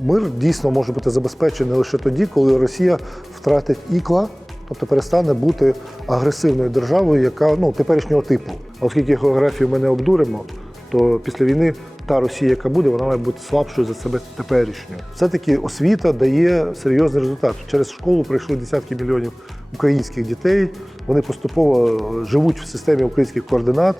Мир дійсно може бути забезпечений лише тоді, коли Росія втратить ікла, тобто перестане бути агресивною державою, яка ну теперішнього типу. Оскільки географію ми не обдуримо, то після війни та Росія, яка буде, вона має бути слабшою за себе теперішньою. Все-таки освіта дає серйозний результат. Через школу прийшли десятки мільйонів українських дітей. Вони поступово е, живуть в системі українських координат.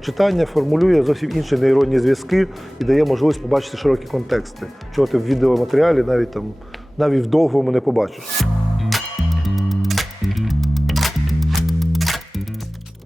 Читання формулює зовсім інші нейронні зв'язки і дає можливість побачити широкі контексти, чого ти в відеоматеріалі навіть там навіть в довгому не побачиш.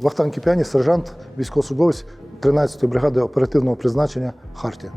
Вахтан Кіп'яні, сержант, військовослужбовець 13-ї бригади оперативного призначення Хартія.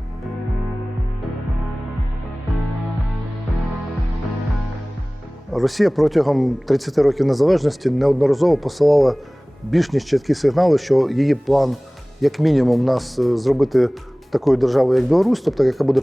Росія протягом 30 років незалежності неодноразово посилала більш ніж чіткі сигнали, що її план, як мінімум, нас е, зробити такою державою, як Білорусь, тобто яка буде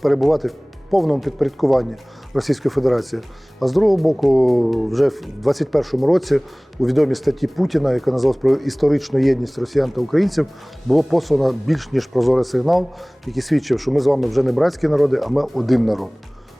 перебувати в повному підпорядкуванні Російської Федерації. А з другого боку, вже в 21-му році у відомій статті Путіна, яка називалась про історичну єдність росіян та українців, було послано більш ніж прозорий сигнал, який свідчив, що ми з вами вже не братські народи, а ми один народ.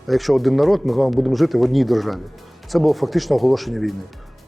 А якщо один народ, ми з вами будемо жити в одній державі. Це було фактично оголошення війни.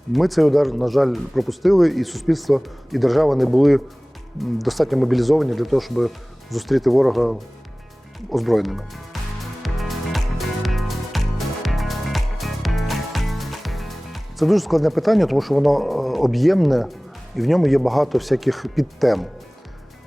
Ми цей удар, на жаль, пропустили, і суспільство, і держава не були достатньо мобілізовані для того, щоб зустріти ворога озброєними. Це дуже складне питання, тому що воно е, об'ємне і в ньому є багато всяких підтем.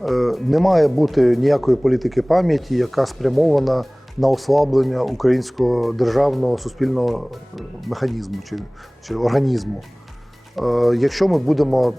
Е, Не має бути ніякої політики пам'яті, яка спрямована на ослаблення українського державного суспільного механізму чи, чи організму. Е, Якщо ми будемо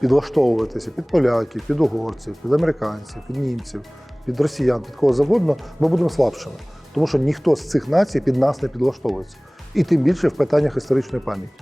підлаштовуватися під поляків, під угорців, під американців, під німців, під росіян, під кого завгодно, ми будемо слабшими. Тому що ніхто з цих націй під нас не підлаштовується. І тим більше в питаннях історичної пам'яті.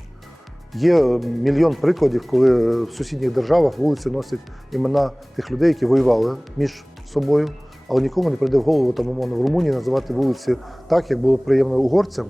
Є е, мільйон прикладів, коли в сусідніх державах вулиці носять імена тих людей, які воювали між собою, але нікому не прийде в голову там, умовно, в Румунії називати вулиці так, як було приємно угорцям,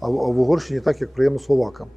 а в Угорщині так, як приємно словакам.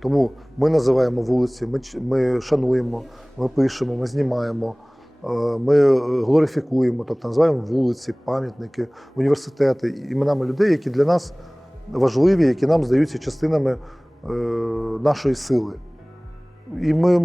Тому ми називаємо вулиці, ми, ми шануємо, ми пишемо, ми знімаємо, е, ми е, глорифікуємо, тобто називаємо вулиці, пам'ятники, університети іменами людей, які для нас важливі, які нам здаються частинами е, нашої сили. І ми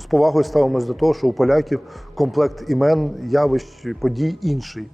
з повагою ставимося до того, що у поляків комплект імен, явищ, подій інший.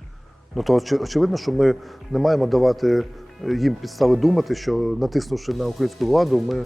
Ну то очевидно, що ми не маємо давати е, їм підстави думати, що натиснувши на українську владу, ми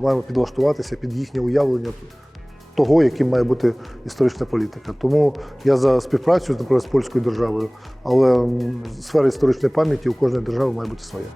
маємо підлаштуватися під їхнє уявлення того, яким має бути історична політика. Тому я за співпрацю наприклад, з польською державою, але сфера історичної пам'яті у кожної держави має бути своя.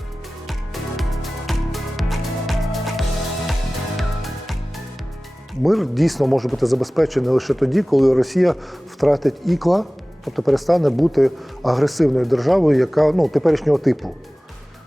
Мир дійсно може бути забезпечений лише тоді, коли Росія втратить ікла, тобто перестане бути агресивною державою, яка ну, теперішнього типу.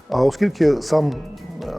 А оскільки сам, е,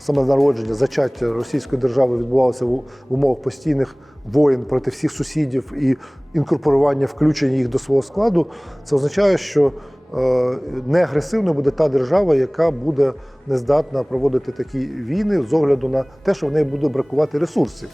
саме народження, зачаття російської держави відбувалося в, умовах постійних воєн проти всіх сусідів і інкорпорування, включення їх до свого складу, це означає, що е, неагресивною буде та держава, яка буде нездатна проводити такі війни з огляду на те, що в неї буде бракувати ресурсів.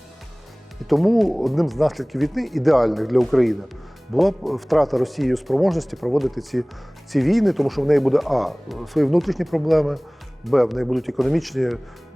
І тому одним з наслідків війни, ідеальних для України, була б втрата Росією спроможності проводити ці, ці війни, тому що в неї буде А, свої внутрішні проблеми, Б, в неї будуть економічні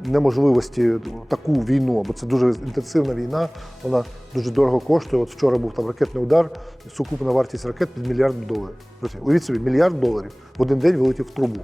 неможливості таку війну, бо це дуже інтенсивна війна, вона дуже дорого коштує. От вчора був там ракетний удар, сукупна вартість ракет під мільярд доларів. Уявіть собі, мільярд доларів в один день вилетів в трубу.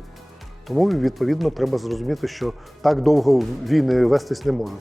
Тому, відповідно, треба зрозуміти, що так довго війни вестись не можуть.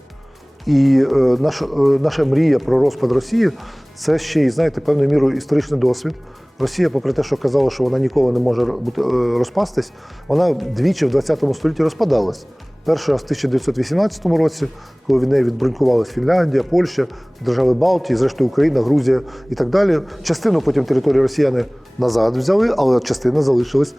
І е, наш, е, наша мрія про розпад Росії це ще й, знаєте, певною мірою історичний досвід. Росія, попри те, що казала, що вона ніколи не може бути, е, розпастись, вона двічі в 20 столітті розпадалась. Перший раз в 1918 році, коли від неї відбрунькувалась Фінляндія, Польща, держави Балтії, зрештою Україна, Грузія і так далі. Частину потім території росіяни назад взяли, але частина залишилась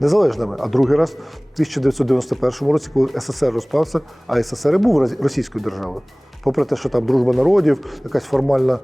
незалежними. А другий раз в 1991 році, коли СССР розпався, а СССР і був російською державою. Попри те, що там дружба народів, якась формальна,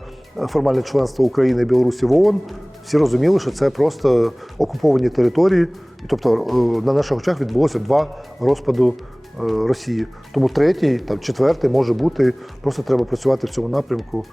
формальне членство України і Білорусі в ООН, всі розуміли, що це просто окуповані території. І тобто е, на наших очах відбулося два розпаду е, Росії. Тому третій, там четвертий може бути. Просто треба працювати в цьому напрямку.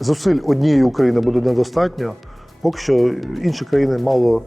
Зусиль однієї України буде недостатньо. Поки що інші країни мало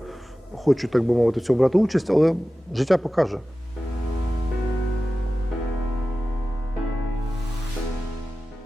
хочуть, так би мовити, в цьому брати участь, але життя покаже.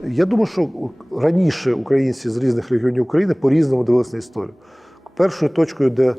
Я думаю, що раніше українці з різних регіонів України по-різному дивилися на історію. Першою точкою, де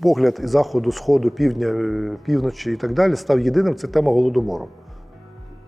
погляд і заходу, сходу, півдня, е, півночі і так далі став єдиним, це тема голодомору.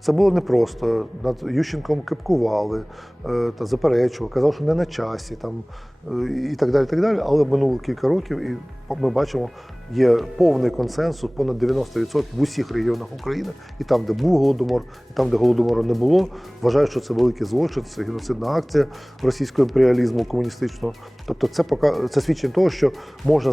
Це було непросто. Над Ющенком кипкували е, та заперечували, казав, що не на часі, там, е, і так далі. так далі. Але минуло кілька років, і ми бачимо, є повний консенсус, понад 90% в усіх регіонах України, і там, де був голодомор, і там, де голодомору не було, вважають, що це великий злочин, це геноцидна акція російського імперіалізму комуністичного. Тобто, це пока це свідчення того, що можна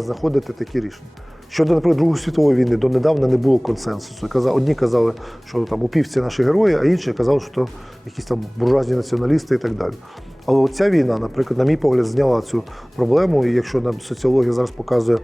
знаходити такі рішення. Щодо, наприклад, Другої світової війни донедавна не було консенсусу. Одні казали, що там упівці наші герої, а інші казали, що то якісь там буржуазні націоналісти і так далі. Але оця війна, наприклад, на мій погляд, зняла цю проблему. І якщо нам соціологія зараз показує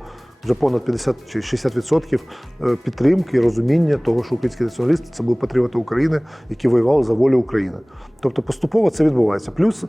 вже понад 50 чи 60% е, підтримки і розуміння того, що українські націоналісти це були патріоти України, які воювали за волю України. Тобто поступово це відбувається. Плюс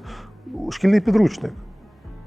шкільний підручник.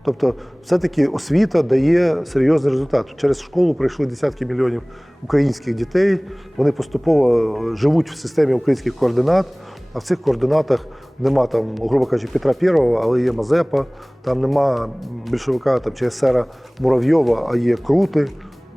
Тобто, все-таки освіта дає серйозний результат. Через школу пройшли десятки мільйонів українських дітей. Вони поступово е, живуть в системі українських координат, а в цих координатах нема там, грубо кажучи, Петра Первого, але є Мазепа, там нема більшовика там, чи есера Муравйова, а є Крути.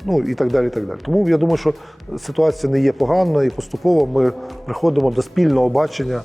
Ну і так далі. і так далі. Тому я думаю, що ситуація не є поганою, і поступово ми приходимо до спільного бачення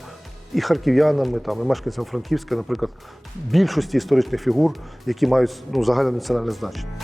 і харків'янами, там, і мешканцями Франківська, наприклад, більшості історичних фігур, які мають ну, загальнонаціональне значення.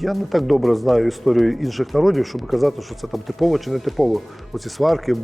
Я не так добре знаю історію інших народів, щоб казати, що це там типово чи не типово, оці сварки,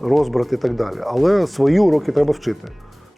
розбрати і так далі. Але свої уроки треба вчити.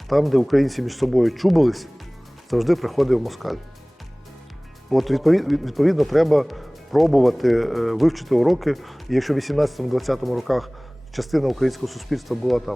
Там, де українці між собою чубились, завжди приходив москаль. От відповідно треба пробувати е, вивчити уроки. І якщо в 18-20 роках частина українського суспільства була там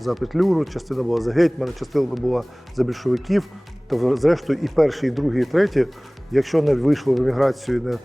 за Петлюру, частина була за гетьмана, частина була за більшовиків, то зрештою і перші, і другі, і треті, якщо не вийшли в еміграцію, і не е,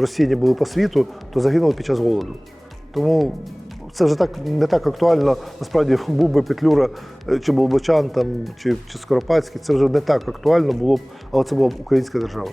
розсіяні були по світу, то загинули під час голоду. Тому це вже так не так актуально. Насправді був би Петлюра е, чи Болбочан там, чи, чи Скоропадський, це вже не так актуально було б, але це була б українська держава.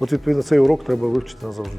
От відповідно цей урок треба вивчити назавжди.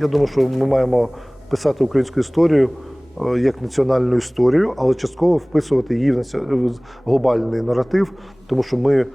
Я думаю, що ми маємо писати українську історію е, як національну історію, але частково вписувати її в глобальний наратив, тому що ми.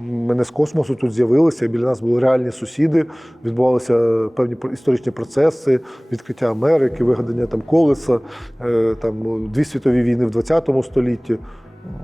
Ми не з космосу тут з'явилися, біля нас були реальні сусіди, відбувалися певні історичні процеси, відкриття Америки, вигадання там колеса, е, там дві світові війни в 20 столітті,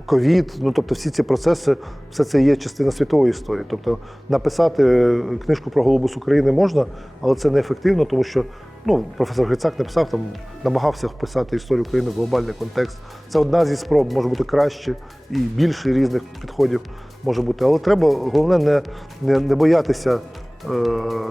ковід. Ну тобто, всі ці процеси, все це є частина світової історії. Тобто написати е, книжку про глобус України можна, але це неефективно, тому що ну, професор Грицак написав там, намагався вписати історію України в глобальний контекст. Це одна зі спроб, може бути краще і більше різних підходів може бути. Але треба головне не, не, не боятися е,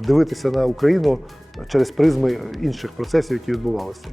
дивитися на Україну через призми інших процесів, які відбувалися.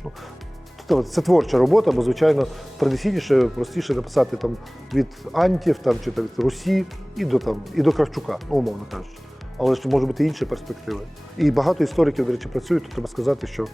Ну, це творча робота, бо звичайно традиційніше, простіше написати там від антів там чи від Русі і до там і до Кравчука, ну, умовно кажучи. Але ж можуть бути інші перспективи. І багато істориків, до речі, працюють. Тут треба сказати, що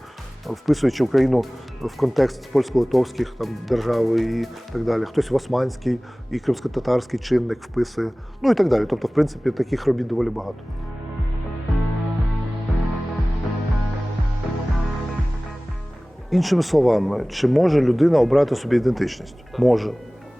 вписуючи Україну в контекст польсько-литовських там держав і так далі. Хтось в османський і кримсько-татарський чинник вписує, ну і так далі. Тобто, в принципі, таких робіт доволі багато. Іншими словами, чи може людина обрати собі ідентичність? Може.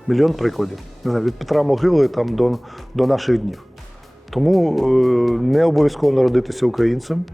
Мільйон прикладів. Не знаю, від Петра Могили там, до, до наших днів. Тому е, не обов'язково народитися українцем,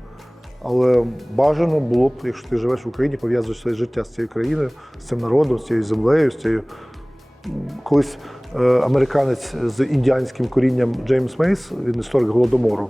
але бажано було б, якщо ти живеш в Україні, пов'язуєш своє життя з цією країною, з цим народом, з цією землею, з цією. Колись е, американець з індіанським корінням Джеймс Мейс, він історик голодомору,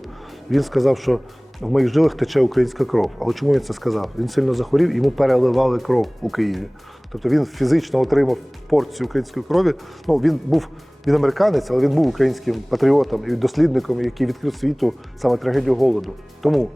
він сказав, що в моїх жилах тече українська кров. Але чому він це сказав? Він сильно захворів, йому переливали кров у Києві. Тобто він фізично отримав порцію української крові. Ну, він був він американець, але він був українським патріотом і дослідником, який відкрив світу саме трагедію голоду. Тому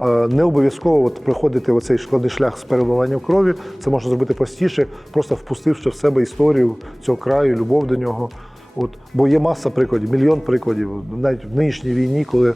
е, не обов'язково от проходити оцей складний шлях з переливанням крові. Це можна зробити простіше, просто впустивши в себе історію цього краю, любов до нього. От, бо є маса прикладів, мільйон прикладів. Навіть в нинішній війні, коли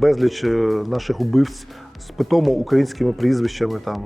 безліч е, наших убивць з питомо українськими прізвищами там.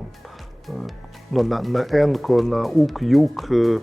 е, ну, на, на Енко, на УК, ЮК, е,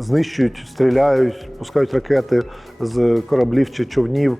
знищують, стріляють, пускають ракети з кораблів чи човнів,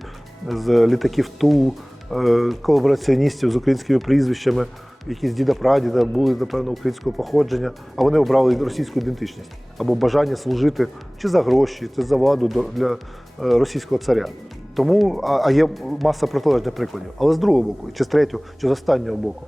з літаків Ту, е, колабораціоністів з українськими прізвищами, які з діда прадіда були, напевно, українського походження, а вони обрали російську ідентичність або бажання служити чи за гроші, чи за владу для е, російського царя. Тому, а, а є маса протилежних прикладів. Але з другого боку, чи з третього, чи з останнього боку,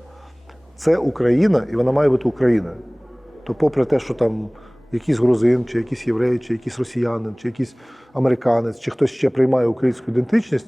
це Україна, і вона має бути Україною. То, попри те, що там якийсь грузин, чи якийсь єврей, чи якийсь росіянин, чи якийсь американець, чи хтось ще приймає українську ідентичність,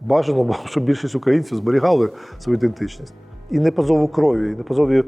бажано щоб більшість українців зберігали свою ідентичність. І не по зову крові, і не по зові е,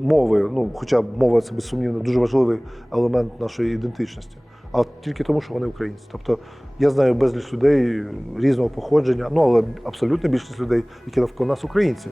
мови. Ну, хоча мова це безсумнівно дуже важливий елемент нашої ідентичності. А тільки тому, що вони українці. Тобто я знаю безліч людей різного походження, ну але абсолютно більшість людей, які навколо нас українці.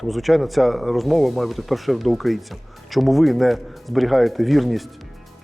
Тому, звичайно, ця розмова має бути чергу до українців. Чому ви не зберігаєте вірність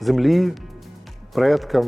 землі, предкам,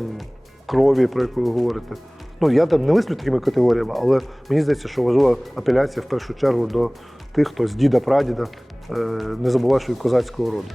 крові, про яку ви говорите? Ну, я там не мислю такими категоріями, але мені здається, що важлива апеляція в першу чергу до тих, хто з діда прадіда е, не забуває, що козацького роду.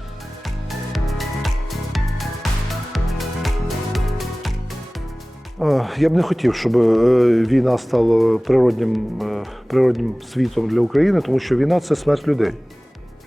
Я б не хотів, щоб е, війна стала природнім, е, природнім світом для України, тому що війна це смерть людей.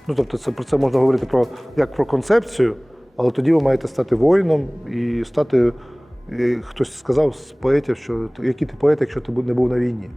Ну, тобто, це про це можна говорити про як про концепцію, але тоді ви маєте стати воїном і стати. Хтось сказав з поетів, що який ти поет, якщо ти не був на війні.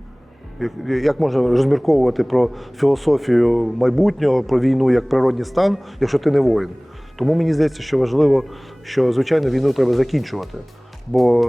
Як можна розмірковувати про філософію майбутнього, про війну як природній стан, якщо ти не воїн? Тому мені здається, що важливо, що звичайно війну треба закінчувати. Бо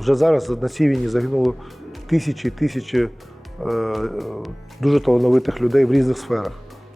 вже зараз на цій війні загинуло тисячі і тисячі е, е, дуже талановитих людей в різних сферах.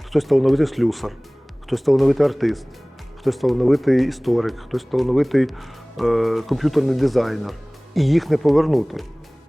Хтось талановитий слюсар, хтось талановитий артист, хтось талановитий історик, хтось талановитий е, комп'ютерний дизайнер. І їх не повернути.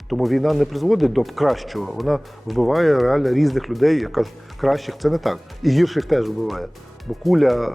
Тому війна не призводить до кращого, вона вбиває реально різних людей. Я кажу, кращих це не так. І гірших теж вбиває. Бо куля,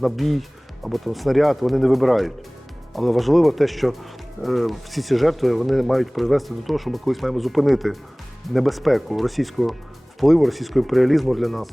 набій або там снаряд вони не вибирають. Але важливо те, що всі ці жертви вони мають призвести до того, що ми колись маємо зупинити небезпеку російського впливу, російського імперіалізму для нас.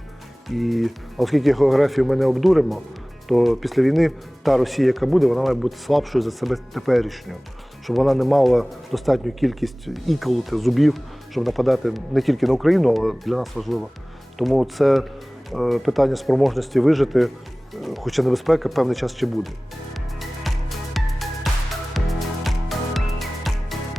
І оскільки географію ми не обдуримо, то після війни та Росія, яка буде, вона має бути слабшою за себе теперішньою, щоб вона не мала достатню кількість ікл та зубів, щоб нападати не тільки на Україну, але для нас важливо. Тому це е, питання спроможності вижити, е, хоча небезпека певний час ще буде.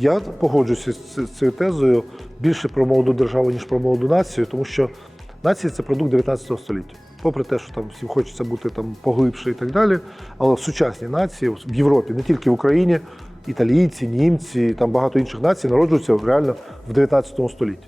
Я погоджуюся з цією тезою більше про молоду державу, ніж про молоду націю, тому що нація це продукт 19 століття. Попри те, що там всім хочеться бути там поглибше і так далі, але в сучасній нації, в Європі, не тільки в Україні, італійці, німці, там багато інших націй народжуються реально в 19 столітті.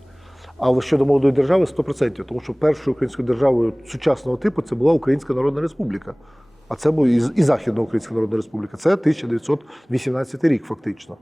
Але щодо молодої держави 100%, тому що першою українською державою сучасного типу це була Українська Народна Республіка. А це була і, Західна Українська Народна Республіка. Це 1918 рік, фактично.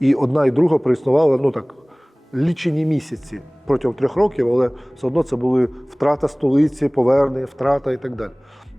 І одна і друга проіснували, ну так, лічені місяці протягом трьох років, але все одно це були втрата столиці, повернення, втрата і так далі.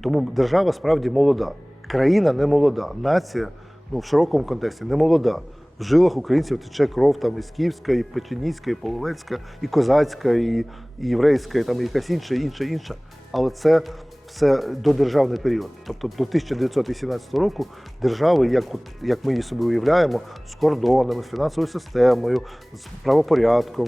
Тому держава справді молода. Країна не молода, нація ну, в широкому контексті не молода. В жилах українців тече кров там і скіфська, і печеніцька, і половецька, і козацька, і, і єврейська, і там якась інша, інша, інша. Але це все додержавний період. Тобто до 1918 року держави, як, як ми її собі уявляємо, з кордонами, з фінансовою системою, з правопорядком,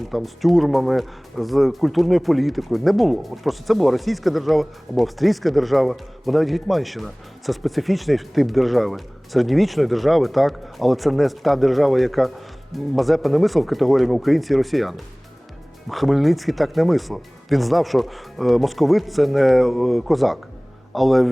там, з тюрмами, з культурною політикою не було. От просто це була російська держава або австрійська держава, бо навіть Гетьманщина це специфічний тип держави, середньовічної держави, так, але це не та держава, яка Мазепа не мислив категоріями українці і росіяни. Хмельницький так не мислив. Він знав, що е, московит це не е, козак, але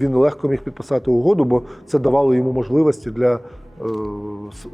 він легко міг підписати угоду, бо це давало йому можливості для е,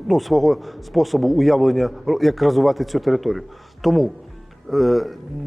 ну, свого способу уявлення, як розвивати цю територію. Тому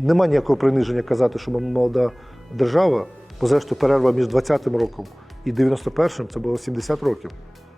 нема ніякого приниження казати, що ми молода держава, бо зрештою перерва між 20-м роком і 91-м це було 70 років.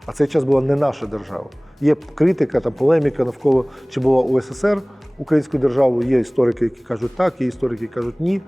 А цей час була не наша держава. Є критика, там полеміка навколо чи була УССР українською державою. Є історики, які кажуть так, є історики, які кажуть ні.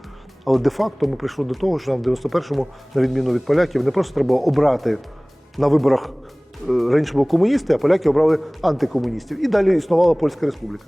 Але де-факто ми прийшли до того, що нам в 91-му, на відміну від поляків, не просто треба обрати на виборах. е, Раніше були комуністи, а поляки обрали антикомуністів. І далі існувала Польська Республіка.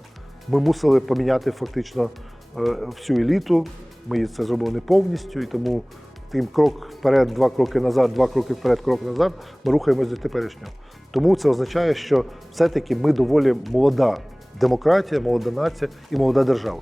Ми мусили поміняти фактично е, всю еліту. Ми це зробили не повністю, і тому таким крок вперед, два кроки назад, два кроки вперед, крок назад, ми рухаємось до теперішнього. Тому це означає, що все-таки ми доволі молода демократія, молода нація і молода держава.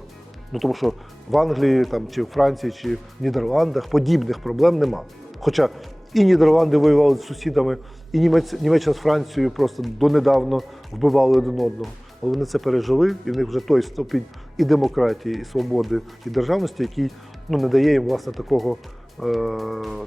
Ну тому що в Англії там, чи в Франції, чи в Нідерландах подібних проблем нема. Хоча і Нідерланди воювали з сусідами, і Німець, Німеччина з Францією просто донедавно вбивали один одного. Але вони це пережили, і в них вже той ступінь і демократії, і свободи, і державності, який ну, не дає їм власне такого, е,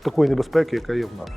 такої небезпеки, яка є в нас.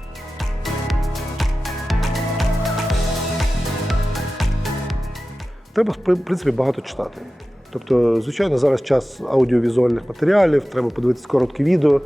Треба, в принципі, багато читати. Тобто, звичайно, зараз час аудіовізуальних матеріалів, треба подивитися короткі відео.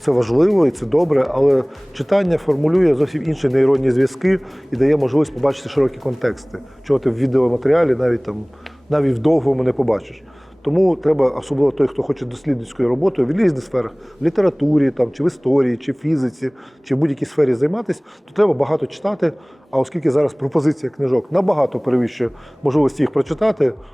Це важливо і це добре, але читання формулює зовсім інші нейронні зв'язки і дає можливість побачити широкі контексти, чого ти в відеоматеріалі навіть там навіть в довгому не побачиш. Тому треба, особливо той, хто хоче дослідницькою роботою в різних сферах, в літературі, там, чи в історії, чи в фізиці, чи в будь-якій сфері займатися, то треба багато читати. А оскільки зараз пропозиція книжок набагато перевищує можливості їх прочитати,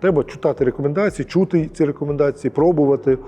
треба читати рекомендації, чути ці рекомендації, пробувати.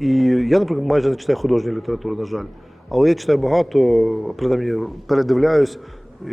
І я, наприклад, майже не читаю художньої літератури, на жаль. Але я читаю багато, принаймні передивляюсь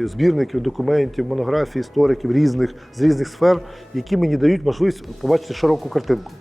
збірників, документів, монографій, істориків різних з різних сфер, які мені дають можливість побачити широку картинку.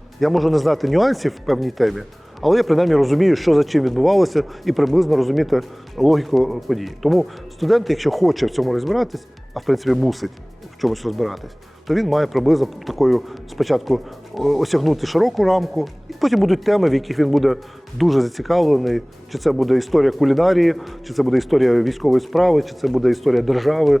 Я можу не знати нюансів в певній темі, але я принаймні розумію, що за чим відбувалося, і приблизно розуміти логіку подій. Тому студент, якщо хоче в цьому розбиратись, а в принципі мусить в чомусь розбиратись, то він має приблизно такою спочатку осягнути широку рамку, і потім будуть теми, в яких він буде дуже зацікавлений. Чи це буде історія кулінарії, чи це буде історія військової справи, чи це буде історія держави,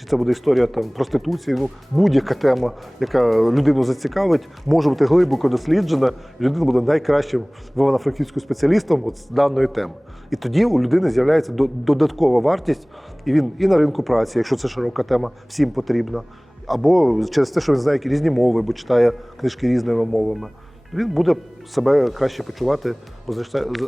чи це буде історія там проституції. Ну будь-яка тема, яка людину зацікавить, може бути глибоко досліджена, і людина буде найкращим в івано-франківським спеціалістом от з даної теми. І тоді у людини з'являється до- додаткова вартість, і він і на ринку праці, якщо це широка тема, всім потрібна або через те, що він знає різні мови, бо читає книжки різними мовами. Він буде себе краще почувати, бо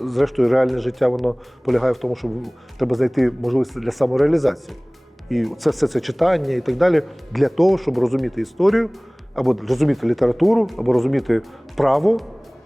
зрештою реальне життя воно полягає в тому, що треба знайти можливість для самореалізації. І це все це читання і так далі для того, щоб розуміти історію, або розуміти літературу, або розуміти право,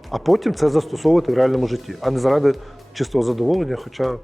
а потім це застосовувати в реальному житті, а не заради чистого задоволення. Хоча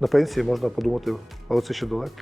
на пенсії можна подумати, але це ще далеко.